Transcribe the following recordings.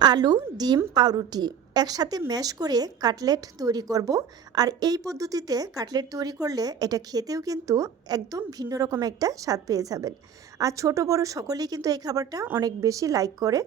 আলু, ডিম, পাউরুটি একসাথে ম্যাশ করে কাটলেট তৈরি করব। আর এই পদ্ধতিতে কাটলেট তৈরি করলে এটা খেতেও কিন্তু একদম ভিন্ন রকম একটা স্বাদ পেয়ে যাবেন। আর ছোট, বড় সকলেই কিন্তু এই খাবারটা অনেক বেশি লাইক করে।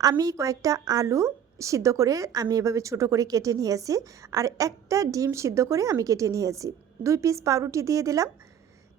আমি কয়েকটা আলু সিদ্ধ করে আমি এভাবে ছোট করে কেটে নিয়েছি। আর একটা ডিম সিদ্ধ করে আমি কেটে নিয়েছি। দুই পিস পাউরুটি দিয়ে দিলাম।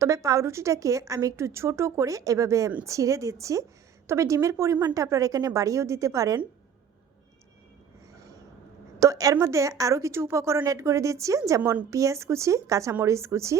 তবে পাউরুটিটাকে আমি একটু ছোট করে এভাবে ছিঁড়ে দিচ্ছি। তবে ডিমের পরিমাণটা আপনারা এখানে বাড়িয়েও দিতে পারেন। তো এর মধ্যে আরও কিছু উপকরণ অ্যাড করে দিচ্ছি, যেমন পেঁয়াজ কুচি, কাঁচামরিচ কুচি,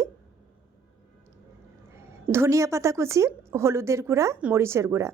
ধনিয়া পাতা কুচি, হলুদের গুঁড়া, মরিচের গুঁড়া।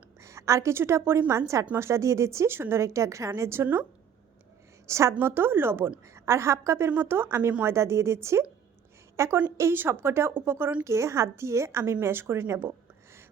আর কিছুটা পরিমাণ চাট মশলা দিয়ে দিচ্ছি সুন্দর একটা ঘ্রাণের জন্য। স্বাদ মতো লবণ। আর হাফ কাপের মতো আমি ময়দা দিয়ে দিচ্ছি। এখন এই সবকটা উপকরণকে হাত দিয়ে আমি ম্যাশ করে নেব।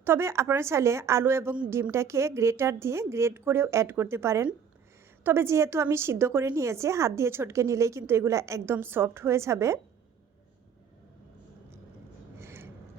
তবে আপনারা চাইলে আলু এবং ডিমটাকে গ্রেটার দিয়ে গ্রেট করেও অ্যাড করতে পারেন। তবে যেহেতু আমি সিদ্ধ করে নিয়েছি, হাত দিয়ে ছটকে নিলেই কিন্তু এগুলো একদম সফট হয়ে যাবে।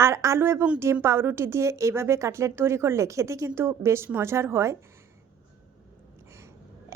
আর আলু এবং ডিম পাউরুটি দিয়ে এইভাবে কাটলেট তৈরি করলে খেতে কিন্তু বেশ মজার হয়।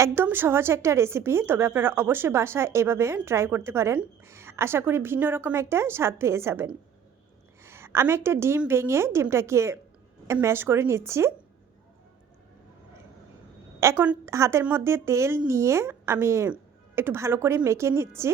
একদম সহজ একটা রেসিপি তবে আপনারা অবশ্যই বাসায় এভাবে ট্রাই করতে পারেন। আশা করি ভিন্ন রকম একটা স্বাদ পেয়ে যাবেন। আমি একটা ডিম ভেঙে ডিমটাকে ম্যাশ করে নিচ্ছি। এখন হাতের মধ্যে তেল নিয়ে আমি একটু ভালো করে মেখে নিচ্ছি।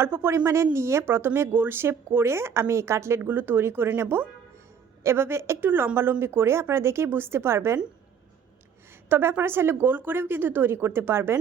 অল্প পরিমাণে নিয়ে প্রথমে গোল শেপ করে আমি কাটলেটগুলো তৈরি করে নেব। এভাবে একটু লম্বালম্বি করে আপনারা দেখেই বুঝতে পারবেন। তবে আপনারা চাইলে গোল করেও কিন্তু তৈরি করতে পারবেন।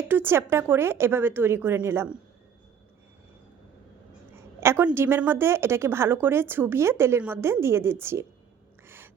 একটু চ্যাপটা করে এভাবে তৈরি করে নিলাম। এখন ডিমের মধ্যে এটাকে ভালো করে ছুবিয়ে তেলের মধ্যে দিয়ে দিচ্ছি।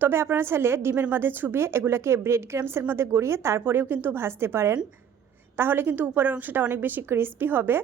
তবে আপনারা চাইলে ডিমের মধ্যে ছুবিয়ে এগুলোকে ব্রেড ক্রামসের মধ্যে গড়িয়ে তারপরেও কিন্তু ভাজতে পারেন। তাহলে কিন্তু উপরের অংশটা অনেক বেশি ক্রিস্পি হবে।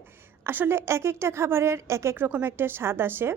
আসলে এক একটা খাবারের এক এক রকম একটা স্বাদ আসে।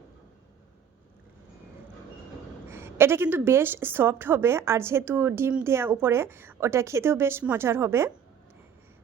এটা কিন্তু বেশ সফট হবে আর যেহেতু ডিম দেওয়া উপরে, ওটা খেতেও বেশ মজার হবে।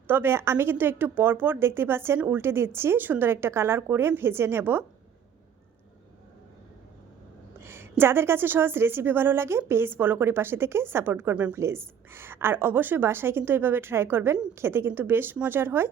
তবে আমি কিন্তু একটু পরপর দেখতে পাচ্ছেন, উল্টে দিচ্ছি, সুন্দর একটা কালার করে ভেজে নেব। যাদের কাছে সহজ রেসিপি ভালো লাগে পেজ ফলো করে পাশে থেকে সাপোর্ট করবেন প্লিজ আর অবশ্যই বাসায় কিন্তু এইভাবে ট্রাই করবেন, খেতে কিন্তু বেশ মজার হয়।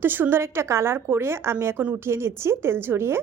তো সুন্দর একটা কালার করে আমি এখন উঠিয়ে নিচ্ছি তেল ঝরিয়ে।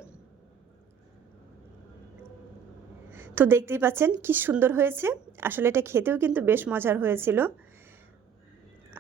তো দেখতেই পাচ্ছেন কি সুন্দর হয়েছে। আসলে এটা খেতেও কিন্তু বেশ মজার হয়েছিল।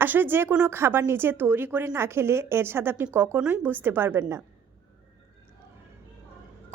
আসলে যে কোনো খাবার নিজে তৈরি করে না খেলে এর স্বাদ আপনি কখনোই বুঝতে পারবেন না।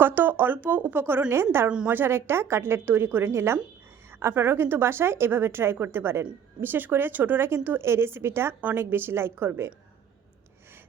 কত অল্প উপকরণে দারুণ মজার একটা কাটলেট তৈরি করে নিলাম। আপনারাও কিন্তু বাসায় এভাবে ট্রাই করতে পারেন। বিশেষ করে ছোটরা কিন্তু এই রেসিপিটা অনেক বেশি লাইক করবে।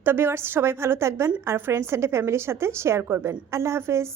তো ভিউয়ার্স সবাই ভালো থাকবেন আর ফ্রেন্ডস অ্যান্ড ফ্যামিলির সাথে শেয়ার করবেন। আল্লাহ হাফেজ।